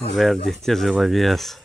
Верди, тяжеловес.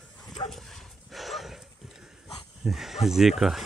Зика.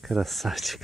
Красавчик.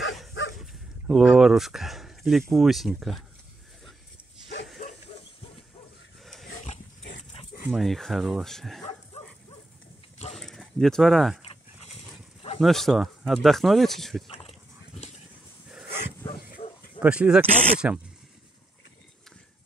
Лорушка. Ликусенька. Мои хорошие. Детвора. Ну что, отдохнули чуть-чуть? Пошли за Кнопычем?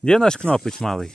Где наш Кнопыч малый?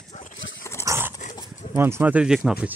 Вон, смотри, где Кнопыч.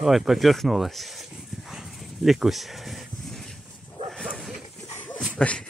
Ой, поперхнулась. Ликусь. Пошли.